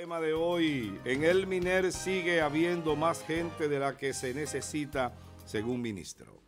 Tema de hoy, en el Miner sigue habiendo más gente de la que se necesita, según ministro.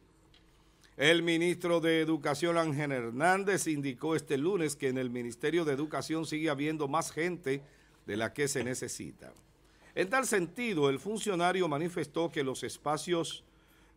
El ministro de Educación Ángel Hernández indicó este lunes que en el Ministerio de Educación sigue habiendo más gente de la que se necesita. En tal sentido, el funcionario manifestó que los espacios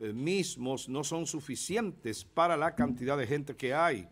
eh, mismos no son suficientes para la cantidad de gente que hay.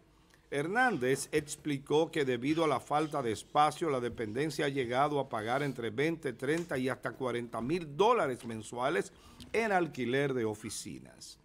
Hernández explicó que debido a la falta de espacio, la dependencia ha llegado a pagar entre 20, 30 y hasta 40 mil dólares mensuales en alquiler de oficinas.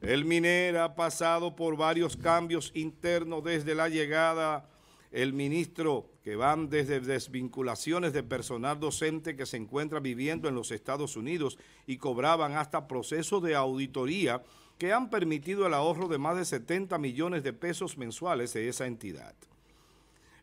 El MINER ha pasado por varios cambios internos desde la llegada el ministro que van desde desvinculaciones de personal docente que se encuentra viviendo en los Estados Unidos y cobraban hasta procesos de auditoría que han permitido el ahorro de más de 70 millones de pesos mensuales de esa entidad.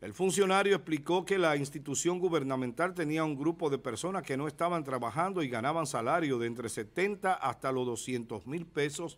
El funcionario explicó que la institución gubernamental tenía un grupo de personas que no estaban trabajando y ganaban salario de entre 70 hasta los 200 mil pesos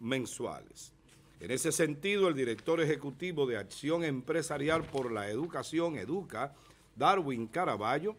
mensuales. En ese sentido, el director ejecutivo de Acción Empresarial por la Educación, EDUCA, Darwin Caraballo,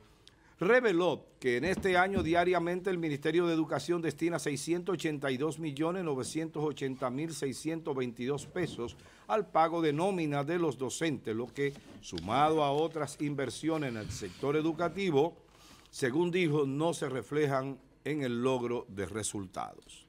reveló que en este año diariamente el Ministerio de Educación destina 682.980.622 pesos al pago de nómina de los docentes, lo que, sumado a otras inversiones en el sector educativo, según dijo, no se reflejan en el logro de resultados.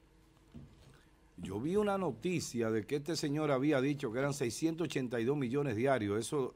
Yo vi una noticia de que este señor había dicho que eran 682 millones diarios. Eso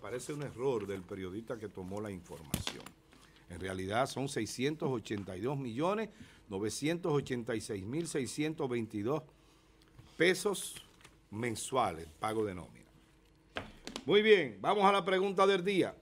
parece un error del periodista que tomó la información. En realidad son 682 millones 986 mil 622 pesos mensuales, pago de nómina. Muy bien, vamos a la pregunta del día.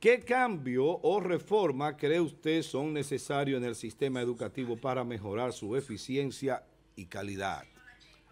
¿Qué cambio o reforma cree usted son necesarios en el sistema educativo para mejorar su eficiencia y calidad?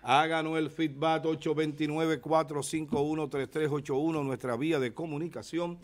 Háganos el feedback 829-451-3381, nuestra vía de comunicación,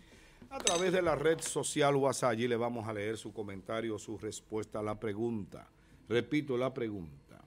a través de la red social WhatsApp. Allí le vamos a leer su comentario su respuesta a la pregunta. Repito la pregunta.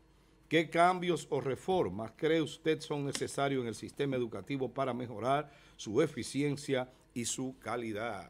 ¿Qué cambios o reformas cree usted son necesarios en el sistema educativo para mejorar su eficiencia y su calidad.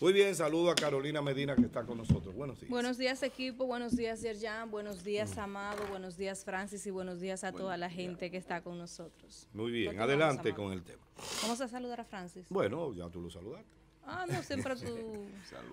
Muy bien, saludo a Carolina Medina que está con nosotros. Buenos días. Buenos días equipo, buenos días Yerjan, buenos días Amado, buenos días Francis y buenos días a toda la gente que está con nosotros. Muy bien, adelante con el tema. Vamos a saludar a Francis. Bueno, ya tú lo saludaste. Ah, no, siempre tú.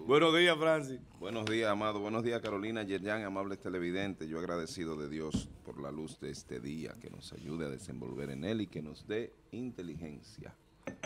Buenos días, Francis. Buenos días, Amado. Buenos días, Carolina, Yerjan, amables televidentes. Yo agradecido de Dios por la luz de este día, que nos ayude a desenvolver en él y que nos dé inteligencia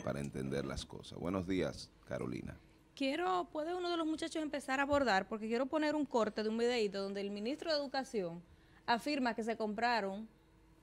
para entender las cosas. Buenos días, Carolina. Quiero, ¿puede uno de los muchachos empezar a abordar? Porque quiero poner un corte de un videito donde el ministro de Educación afirma que se compraron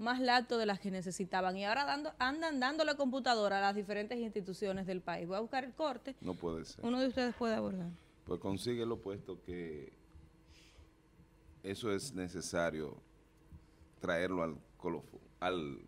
más laptops de las que necesitaban y ahora dando, andan dándole computadora a las diferentes instituciones del país. Voy a buscar el corte. No puede ser. Uno de ustedes puede abordar. Pues consíguelo puesto que eso es necesario traerlo al colofón, al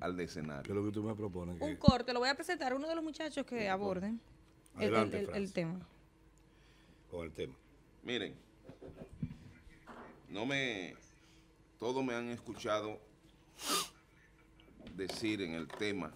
al escenario. ¿Qué es lo que tú me propones? Un corte, lo voy a presentar a uno de los muchachos que aborden el, tema. Con el tema. Miren, no me, todos me han escuchado decir en el tema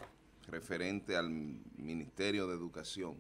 referente al Ministerio de Educación.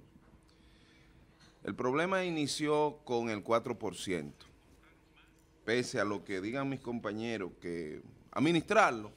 El problema inició con el 4%, pese a lo que digan mis compañeros que administrarlo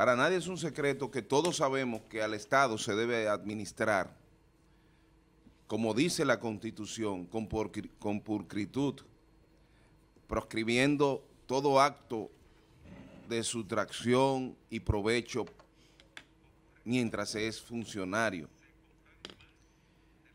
para nadie es un secreto que todos sabemos que al Estado se debe administrar, como dice la Constitución, con, con pulcritud, proscribiendo todo acto de sustracción y provecho mientras es funcionario.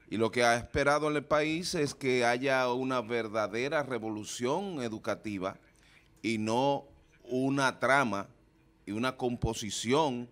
Y lo que ha esperado en el país es que haya una verdadera revolución educativa y no una trama y una composición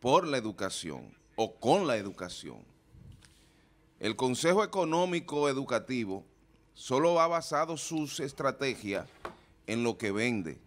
por la educación o con la educación. El Consejo Económico Educativo solo ha basado sus estrategias en lo que vende,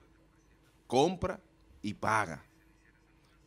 compra y paga.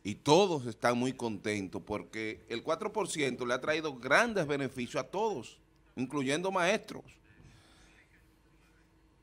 Y todos están muy contentos porque el 4% le ha traído grandes beneficios a todos, incluyendo maestros.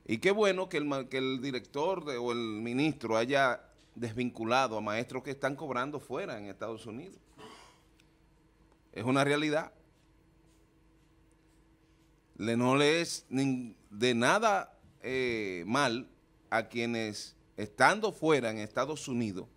Y qué bueno que el, que el director o el ministro haya desvinculado a maestros que están cobrando fuera en Estados Unidos. Es una realidad. Le, no le es de nada eh, mal a quienes, estando fuera en Estados Unidos,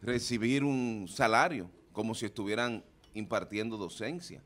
recibir un salario como si estuvieran impartiendo docencia.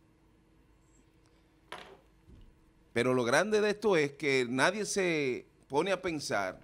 Pero lo grande de esto es que nadie se pone a pensar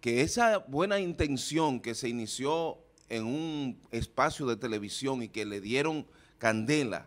que esa buena intención que se inició en un espacio de televisión y que le dieron candela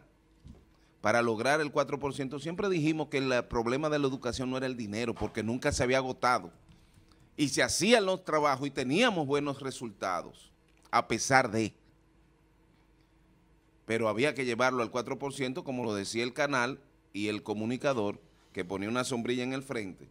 para lograr el 4%, siempre dijimos que el problema de la educación no era el dinero, porque nunca se había agotado. Y se hacían los trabajos y teníamos buenos resultados, a pesar de pero había que llevarlo al 4%, como lo decía el canal y el comunicador, que ponía una sombrilla en el frente.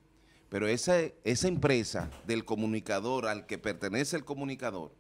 Pero esa, esa empresa del comunicador al que pertenece el comunicador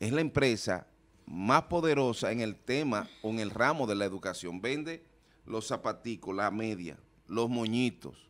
es la empresa más poderosa en el tema o en el ramo de la educación. Vende los zapaticos, la media, los moñitos,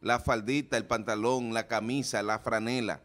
la faldita, el pantalón, la camisa, la franela,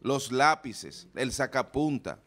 los lápices, el sacapunta,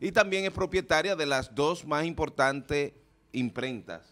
y también es propietaria de las dos más importantes imprentas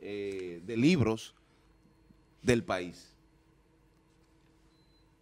eh, de libros del país.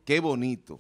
Qué bonito.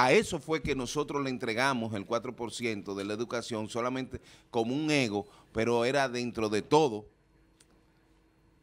A eso fue que nosotros le entregamos el 4% de la educación solamente como un ego, pero era dentro de todo.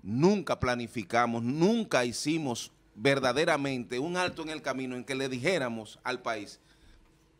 Nunca planificamos, nunca hicimos verdaderamente un alto en el camino en que le dijéramos al país,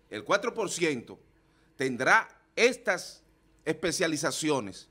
el 4% tendrá estas especializaciones.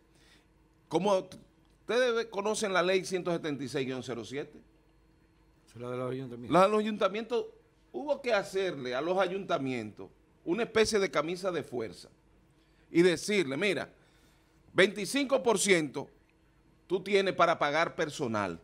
Como ustedes conocen la ley 176-07. La de los ayuntamientos. La de los ayuntamientos, hubo que hacerle a los ayuntamientos una especie de camisa de fuerza y decirle, mira, 25% tú tienes para pagar personal.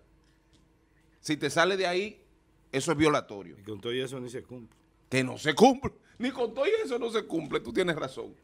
Si te sale de ahí, eso es violatorio. Y con todo eso ni se cumple. Que no se cumple. Ni con todo eso no se cumple, tú tienes razón.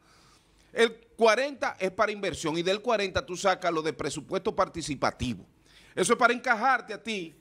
El 40 es para inversión y del 40 tú sacas lo de presupuesto participativo. Eso es para encajarte a ti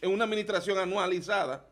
en una administración anualizada.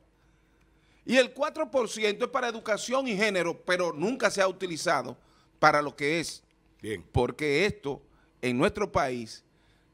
Y el 4% es para educación y género, pero nunca se ha utilizado para lo que es. Bien. Porque esto en nuestro país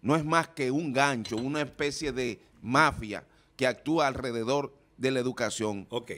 no es más que un gancho, una especie de mafia que actúa alrededor de la educación. Ok.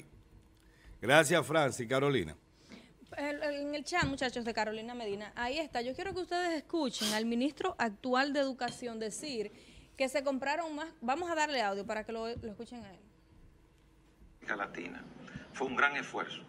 Gracias, Francis. Carolina. En el chat, muchachos, de Carolina Medina, ahí está. Yo quiero que ustedes escuchen al ministro actual de Educación decir que se compraron más. Vamos a darle audio para que lo, escuchen a él. Latina. Fue un gran esfuerzo.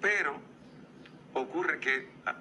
Pero ocurre que ah,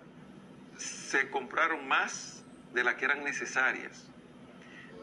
se compraron más de las que eran necesarias.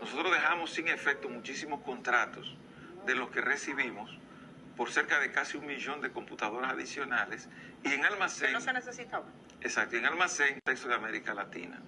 Nosotros dejamos sin efecto muchísimos contratos de los que recibimos por cerca de casi un millón de computadoras adicionales y en almacén... ¿Que no se necesitaba? Exacto, en almacén texto de América Latina.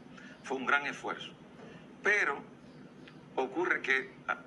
Fue un gran esfuerzo. Pero ocurre que ah,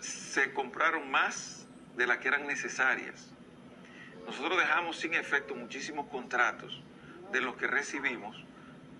se compraron más de las que eran necesarias. Nosotros dejamos sin efecto muchísimos contratos de los que recibimos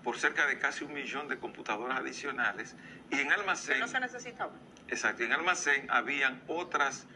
por cerca de casi un millón de computadoras adicionales y en almacén... ¿Que no se necesitaba? Exacto, en almacén habían otras...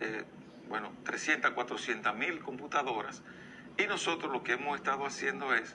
Eh, bueno, 300, 400 mil computadoras. Y nosotros lo que hemos estado haciendo es,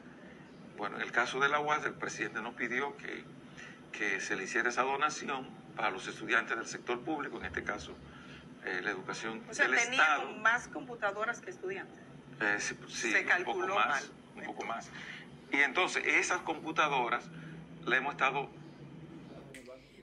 bueno, en el caso de la UAS, el presidente nos pidió que, que se le hiciera esa donación para los estudiantes del sector público, en este caso eh, la educación o sea, del Estado. más computadoras que estudiantes. Eh, sí, se calculó un poco más, Un poco más. Y entonces esas computadoras le hemos estado...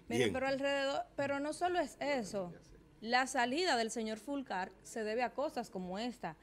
Miren, pero alrededor, pero no solo es eso. La salida del señor Fulcar se debe a cosas como esta.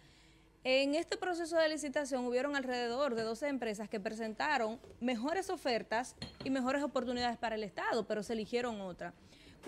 En este proceso de licitación hubieron alrededor de 12 empresas que presentaron mejores ofertas y mejores oportunidades para el Estado, pero se eligieron otra.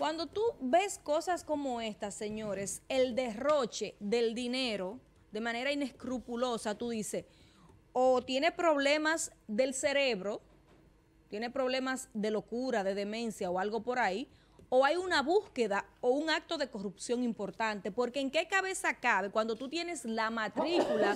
Cuando tú ves cosas como estas, señores, el derroche del dinero de manera inescrupulosa, tú dices, o tiene problemas del cerebro, tiene problemas de locura, de demencia o algo por ahí, o hay una búsqueda o un acto de corrupción importante, porque en qué cabeza cabe cuando tú tienes la matrícula,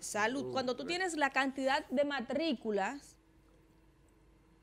salud, cuando tú tienes la cantidad de matrículas,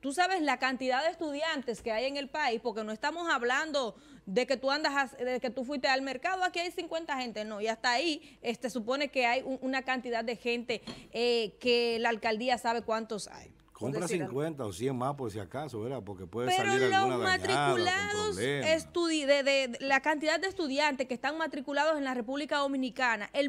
tú sabes la cantidad de estudiantes que hay en el país, porque no estamos hablando de que tú andas, a- de que tú fuiste al mercado, aquí hay 50 gente, no, y hasta ahí este, supone que hay un- una cantidad de gente eh, que la alcaldía sabe cuántos hay. Compra decir algo. 50 o 100 más por si acaso, ¿verdad? Porque puede Pero salir los alguna con matriculados, de la cantidad de estudiantes que están matriculados en la República Dominicana, el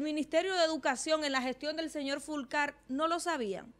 Ministerio de Educación en la gestión del señor Fulcar no lo sabían.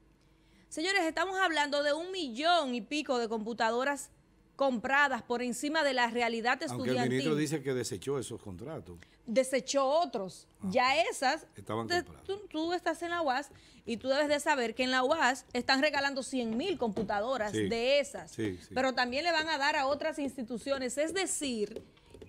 Señores, estamos hablando de un millón y pico de computadoras compradas por encima de la realidad Aunque el estudiantil. ministro dice que desechó esos contratos. desechó otros. ya esas, Ah, Estaban te- compradas. tú, tú estás en la UAS y tú debes de saber que en la UAS están regalando 100 mil computadoras Sí. de esas. Sí, sí. Pero también le van a dar a otras instituciones. Es decir,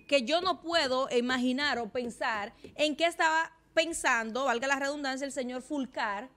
que yo no puedo imaginar o pensar en qué estaba pensando, valga la redundancia, el señor Fulcar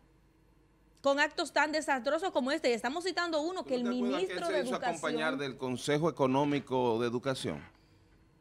con actos tan desastrosos como este. Y estamos citando uno que el ¿Tú te acuerdas ministro que de hizo acompañar Educación... del Consejo Económico de Educación?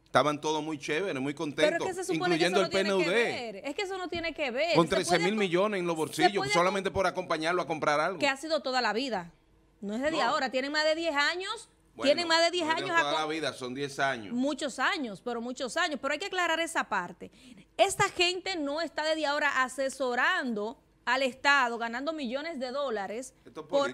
Estaban todos muy chéveres, muy Pero contentos, es que se supone que eso incluyendo no el tiene que PNUD, ver. Es que eso no tiene que ver. con Se 13 puede mil millones en los bolsillos, puede solamente por acompañarlo a comprar algo. que ha sido toda la vida. No es de No. ahora, tienen más de 10 años, Bueno, tienen más de 10 no es años, toda la vida, son 10 años. muchos años, pero muchos años, pero hay que aclarar esa parte. Esta gente no está desde ahora asesorando al Estado, ganando millones de dólares por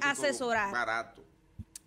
asesorar. Barato.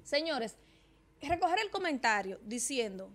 Señores, recoger el comentario diciendo,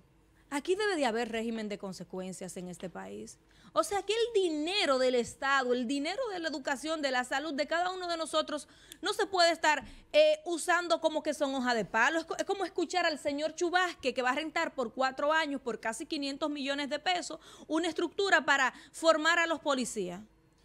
aquí debe de haber régimen de consecuencias en este país. O sea, que el dinero del Estado, el dinero de la educación, de la salud de cada uno de nosotros, no se puede estar eh, usando como que son hoja de palo. Es, es como escuchar al señor Chubasque que va a rentar por cuatro años, por casi 500 millones de pesos, una estructura para formar a los policías.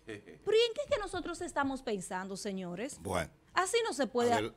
Pero ¿y en qué es que nosotros estamos pensando, señores? Bueno, Así no se puede...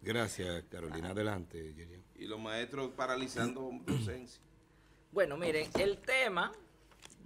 gracias Carolina. Adelante, Yerian. Y los maestros paralizando docencia. Bueno, miren, el tema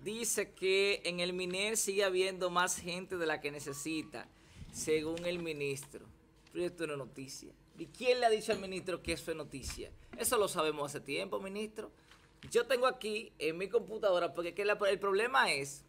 dice que en el MINER sigue habiendo más gente de la que necesita, según el ministro. Pero esto no es noticia. ¿Y quién le ha dicho al ministro que eso es noticia? Eso lo sabemos hace tiempo, ministro. Yo tengo aquí en mi computadora, porque el problema es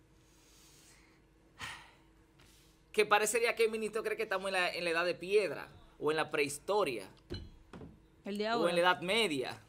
que parecería que el ministro cree que estamos en la, en la edad de piedra o en la prehistoria El de o en la Edad Media.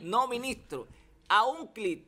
No, ministro. A un clip,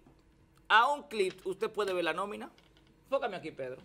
a un clip, usted puede ver la nómina. Póngame aquí, Pedro.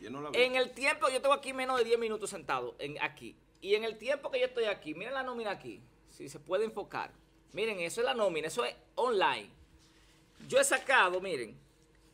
Yo no la veo. En el tiempo, yo tengo aquí menos de 10 minutos sentado en, aquí. Y en el tiempo que yo estoy aquí, miren la nómina aquí. Si se puede enfocar. Miren, eso es la nómina, eso es online. Yo he sacado, miren,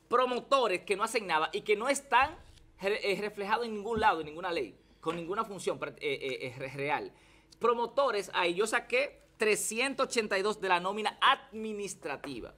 promotores que no hacen nada y que no están eh, reflejados en ningún lado, en ninguna ley, con ninguna función eh, eh, eh, re- real. Promotores, ahí yo saqué 382 de la nómina administrativa.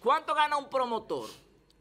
¿Cuánto gana un promotor?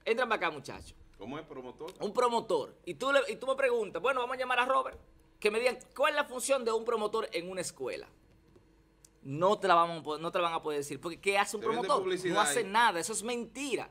Entran para acá, muchachos ¿Cómo es promotor? un promotor, y tú, le- y tú me preguntas, bueno, vamos a llamar a Robert, que me digan cuál es la función de un promotor en una escuela. No te la, vamos no te la van a poder decir, porque ¿qué hace un promotor? No hace ahí. nada, eso es mentira.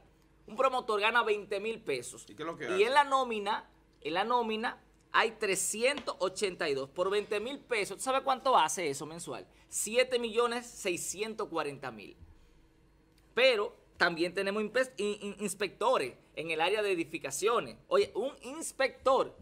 Un promotor gana 20 mil pesos. ¿Y qué es lo que Y hace? en la nómina, en la nómina hay 382 por 20 mil pesos. ¿Tú sabes cuánto hace eso mensual? 7 millones 640 mil. Pero también tenemos inspectores en el área de edificaciones. Oye, un inspector,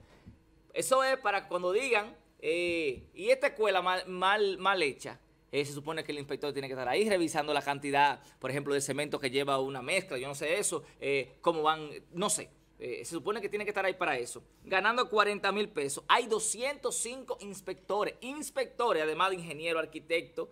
eso es para cuando digan, eh, y esta escuela mal, mal, mal hecha, eh, se supone que el inspector tiene que estar ahí revisando la cantidad, por ejemplo, de cemento que lleva una mezcla, yo no sé eso, eh, cómo van, no sé. Eh, se supone que tiene que estar ahí para eso. Ganando 40 mil pesos. Hay 205 inspectores, inspectores, además de ingeniero, arquitecto,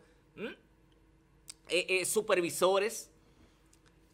supervisores.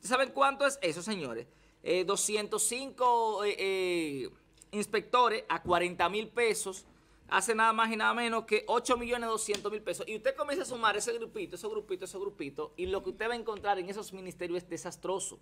¿Saben cuánto es eso, señores? Eh, 205 eh, eh, inspectores a 40 mil pesos. Hace nada más y nada menos que 8 millones 200 mil pesos. Y usted comienza a sumar ese grupito, ese grupito, ese grupito. Y lo que usted va a encontrar en esos ministerios es desastroso.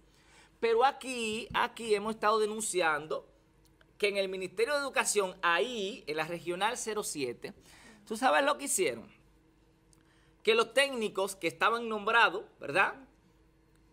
Pero aquí, aquí hemos estado denunciando que en el Ministerio de Educación, ahí, en la Regional 07, ¿tú sabes lo que hicieron? Que los técnicos que estaban nombrados, ¿verdad?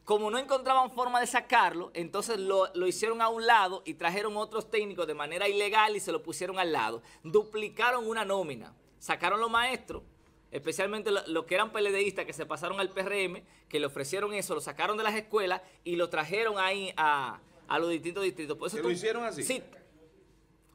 Como no encontraban forma de sacarlo, entonces lo, lo hicieron a un lado y trajeron otros técnicos de manera ilegal y se lo pusieron al lado. Duplicaron una nómina. Sacaron los maestros, especialmente los lo que eran PLDistas que se pasaron al PRM, que le ofrecieron eso, lo sacaron de las escuelas y lo trajeron ahí a, a los distintos distritos. Por eso ¿Que tú- lo hicieron así? Sí.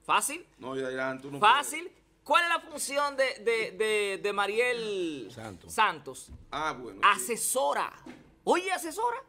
Fácil. No, ya, ya, tú no Fácil. ¿Cuál es la función de, de, de, de Mariel Santos. Santos? Ah, bueno. sí. Asesora. Oye, asesora.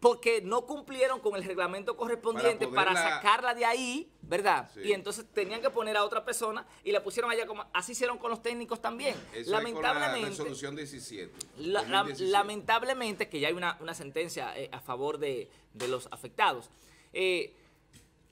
Porque no cumplieron con el reglamento correspondiente Para sacarla de ahí, ¿verdad? Sí. Y entonces tenían que poner a otra persona y la pusieron allá como... Así hicieron con los técnicos también. Eso es con la Lamentablemente... resolución 17. La- la- 2017. lamentablemente, que ya hay una, una sentencia eh, a favor de, de los afectados, eh,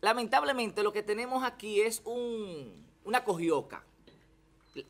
lamentablemente lo que tenemos aquí es un, una cogioca,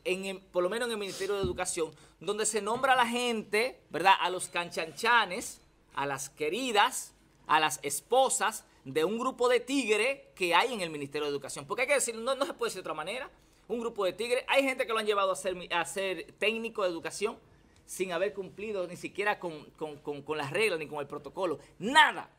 en, por lo menos en el Ministerio de Educación, donde se nombra a la gente, ¿verdad? A los canchanchanes, a las queridas, a las esposas de un grupo de tigre que hay en el Ministerio de Educación. Porque hay que decir, no, no se puede decir de otra manera. Un grupo de tigre, hay gente que lo han llevado a ser, a ser técnico de educación sin haber cumplido ni siquiera con- con- con las reglas ni con el protocolo. Nada.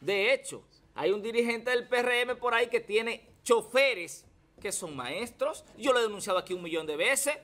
De hecho, hay un dirigente del PRM por ahí que tiene choferes que son maestros. Yo lo he denunciado aquí un millón de veces.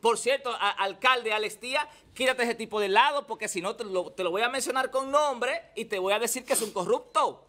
Por cierto, a- alcalde Alex Tía, quítate ese tipo de lado porque si no te lo, te lo voy a mencionar con nombre y te voy a decir que es un corrupto.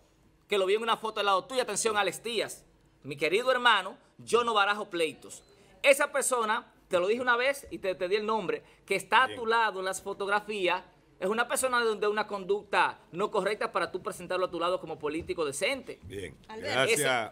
Que lo vi en una foto al lado tuyo. Atención, Alex Tías. Mi querido hermano, yo no barajo pleitos. Esa persona, te lo dije una vez y te, te di el nombre, que está a tu lado en las fotografías, es una persona de, de una conducta no correcta para tú presentarlo a tu lado como político decente. Bien. Albert. Gracias.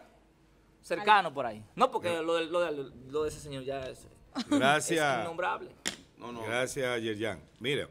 Cercano por ahí. No, porque lo, de, lo, de, lo de ese señor ya es, es Gracias. innombrable. No, no. Gracias, Yerjan. Mira,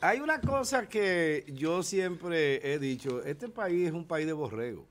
hay una cosa que yo siempre he dicho, este país es un país de borrego.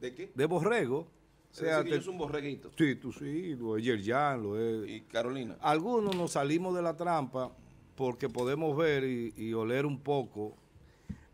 ¿De qué? De borrego. O Es sea, decir, te- un borreguito. sí, tú sí, lo es Yerjan, lo es... Y Carolina. Algunos nos salimos de la trampa porque podemos ver y, y oler un poco.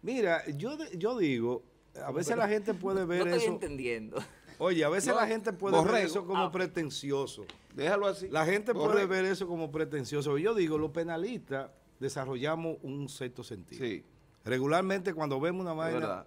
Mira, yo, yo digo, a veces la gente puede No ver estoy eso. entendiendo. Oye, a veces No, la gente puede ver eso como Ah. pretencioso. Déjalo así. La gente puede ver eso como pretencioso. Yo digo, los penalistas desarrollamos un sexto sentido. Sí, Regularmente cuando vemos una es vaina, verdad.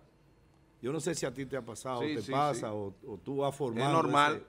yo no sé si a ti te ha pasado, Sí, te sí, pasa, sí. O, o tú has formado Es normal.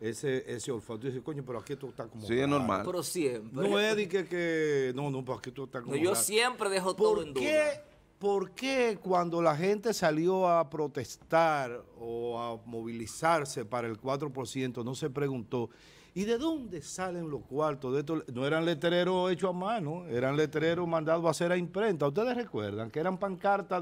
Ese, ese, ese olfato. Tú dices, coño, pero aquí tú estás como Sí, es raro". normal. Pero siempre. No es de que, que- no, no, pero aquí tú estás como No, yo raro. siempre dejo todo en ¿Por duda. qué, ¿Por qué cuando la gente salió a protestar o a movilizarse para el 4% no se preguntó, ¿y de dónde salen los cuartos de esto? No eran letreros hechos a mano, eran letreros mandados a hacer a imprenta. ¿Ustedes recuerdan que eran pancartas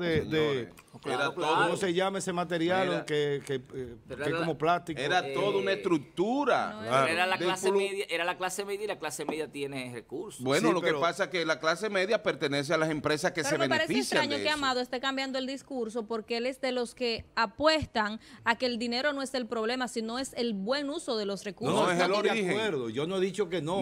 de... de Claro, era claro. ¿Cómo se llama ese material Mira. que, que, eh, que era como plástico? era Eh, toda una estructura. no, Claro. Era la clase media, era la clase media y la clase media tiene recursos. Bueno, Sí, lo pero- que pasa es que la clase media pertenece a las empresas que Pero se me parece benefician extraño de que eso. Amado esté cambiando el discurso porque él es de los que apuestan a que el dinero no es el problema, sino es el buen uso de los recursos. No, es el estoy de origen. acuerdo. Yo no he dicho que no.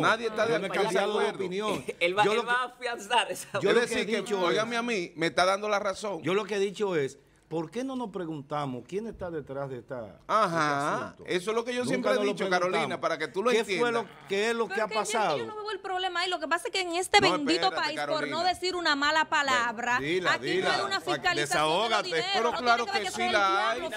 Nadie está Yo de cambiado de opinión. él va, Yo él lo que- va a afianzar esa Yo decir, que que, óigame a mí, me está dando la razón. Yo lo que he dicho es, ¿por qué no nos preguntamos quién está detrás de esta Ajá, este asunto? eso es lo que yo Nunca siempre he lo dicho. Carolina, para que tú lo ¿Qué entiendas. fue lo, qué es lo que Pero ha que pasado? Yo, no veo el problema ahí. Lo que pasa es que en este No, bendito espérate, país, por no decir una mala palabra, Dila, aquí dila. no hay una fiscalización de desahógate. los dineros. Pero no claro tiene que ver sí sea el la hay. diablo,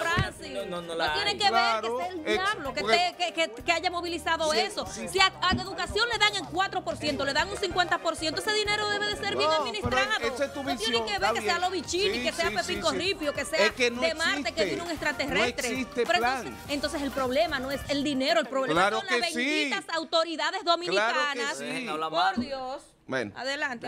Francis. No, no, no la tiene hay. que ver que sea el diablo, que, porque- te- que, que- que haya movilizado eso. Si a, a la educación le dan el 4%, le dan un 50%, ese dinero debe de ser bien administrado. no tiene que ver que sea bien. Lobichini, Sí, que sea Pepín. Corripio, que sea Es que no de Marte, que existe. tiene un extraterrestre. No existe Pero plan. entonces, entonces el problema no es el dinero, el problema Claro son las que sí. benditas autoridades dominicanas. sí. Dejen hablar Por. Dios. Bueno. Adelante.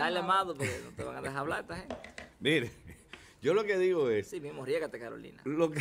Dale Amado. más, porque no te van a dejar hablar esta gente. Mire, yo lo que digo es, Sí mismo, riégate, Carolina. lo que,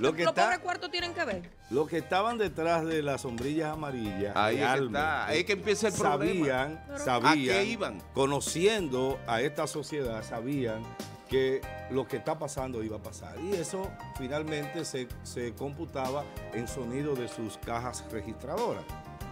lo que que los está- pobres cuartos tienen que ver. los que estaban detrás de las sombrillas amarillas, Ahí es que está, ahí es que empieza el problema. sabían, Pero- sabían, ¿A qué iban? conociendo a esta sociedad, sabían que lo que está pasando iba a pasar. Y eso finalmente se, se computaba en sonido de sus cajas registradoras.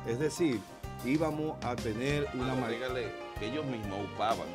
Es decir, íbamos a tener una ma- dígale que ellos mismos upaban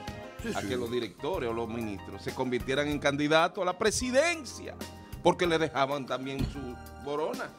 Sí, a sí. que los directores o los ministros se convirtieran en candidatos a la presidencia, porque le dejaban también su borona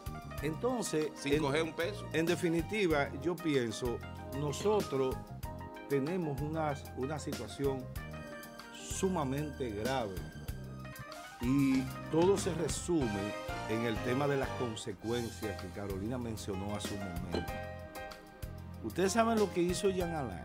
Entonces, sin en- coger un peso. En definitiva, yo pienso, nosotros tenemos una, una situación sumamente grave y todo se resume en el tema de las consecuencias que Carolina mencionó hace un momento. Ustedes saben lo que hizo Jean Alain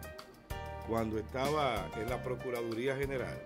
cuando estaba en la Procuraduría General,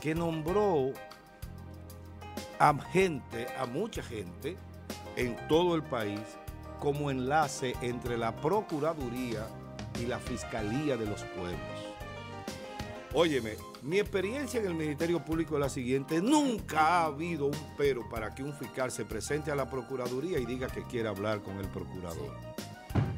que nombró a gente, a mucha gente, en todo el país como enlace entre la Procuraduría y la Fiscalía de los Pueblos. Óyeme, mi experiencia en el Ministerio Público es la siguiente. Nunca ha habido un pero para que un fiscal se presente a la Procuraduría y diga que quiere hablar con el procurador.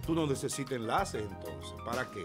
Tú no necesitas enlaces entonces. ¿Para qué?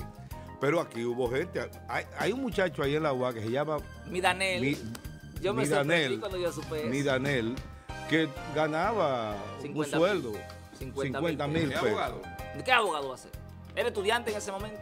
Pero aquí hubo gente. Hay, hay un muchacho ahí en la UA que se llama Mi Danel. Mi- yo me mi sorprendí Danel, cuando yo supe eso. mi Danel, que ganaba 50 un sueldo. 50 50 mil mil ¿Es pesos. abogado? ¿Qué abogado va a ser? ¿Era estudiante en ese momento?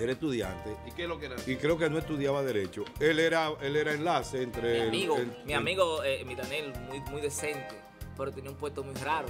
Era estudiante. ¿Y qué es lo que era? Y creo que no estudiaba Derecho. Él era, él era enlace entre... Mi amigo, el- mi amigo, eh, mi Danel, muy, muy decente, pero tenía un puesto muy raro.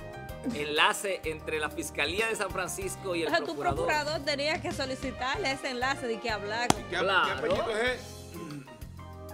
Enlace entre la Fiscalía de San Francisco y el O sea, tu procurador. tenía que solicitarle ese enlace de que hablar. ¿Qué, qué Claro. apellido es?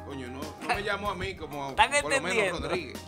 Coño, no, no me llamó a mí como por lo menos. Rodríguez.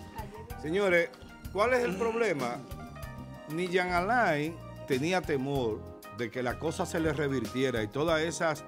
Señores, ¿cuál es el problema? Ni Jean Alain tenía temor de que la cosa se le revirtiera y todas esas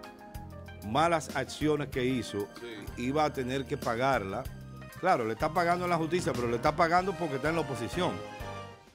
malas acciones que hizo Sí. iba a tener que pagarla. Claro, le está pagando en la justicia, pero le está pagando porque está en la oposición.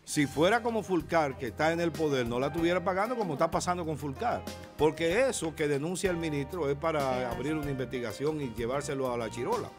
Si fuera como Fulcar, que está en el poder, no la estuviera pagando como está pasando con Fulcar. Porque eso que denuncia el ministro es para abrir una investigación y llevárselo a la chirola.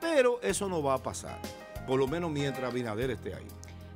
Pero eso no va a pasar, por lo menos mientras Binader esté ahí.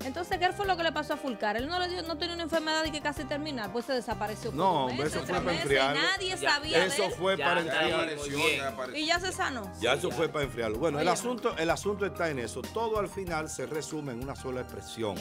Entonces, ¿qué fue lo que le pasó a Fulcar? Él no, le dio, no tenía una enfermedad y que casi terminar, pues se desapareció. por No, meses, eso fue tres para meses, y enfriarlo. Nadie Ya, sabía Eso de él. fue Ya para está Ya ahí, enfriar. muy apareció, bien. ya apareció. Y ya se sanó. Ya eso fue para enfriarlo. Bueno, el asunto, el asunto está en eso. Todo al final se resume en una sola expresión.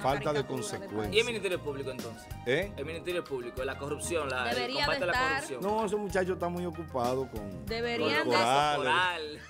Falta de de ¿Y el. Ministerio Público entonces? ¿Eh? El Ministerio Público, la corrupción, la, el combate de a la estar- corrupción. No, ese muchacho está muy ocupado con, Deberían de- corales. Coral.